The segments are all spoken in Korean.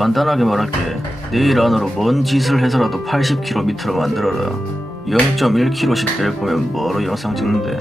간단하게 말할게. 내일 안으로 뭔 짓을 해서라도 80km로 만들어라. 0.1km씩 될 거면 뭐로 영상 찍는데?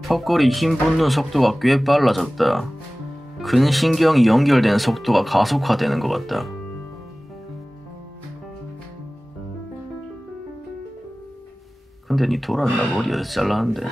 턱걸이 힘 붙는 속도가 꽤 빨라졌다. 근신경이 연결된 속도가 가속화되는 것 같다 근데 니 돌았나 머리 어디서 잘랐는데.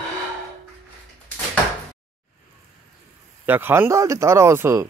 야 간다 할 때 따라와서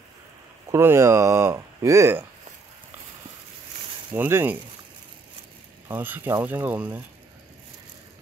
그러냐. 왜? 뭔데 니? 아 새끼 아무 생각 없네.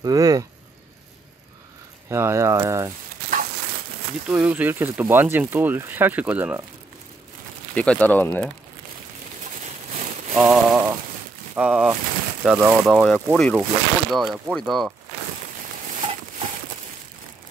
왜? 야야야. 니 또 여기서 이렇게 해서 또 만지면 또 핥힐 거잖아. 여기까지 따라왔네. 아아아 아, 아, 아. 야 나와 나와. 야 꼬리로. 야 꼬리다 야 꼬리다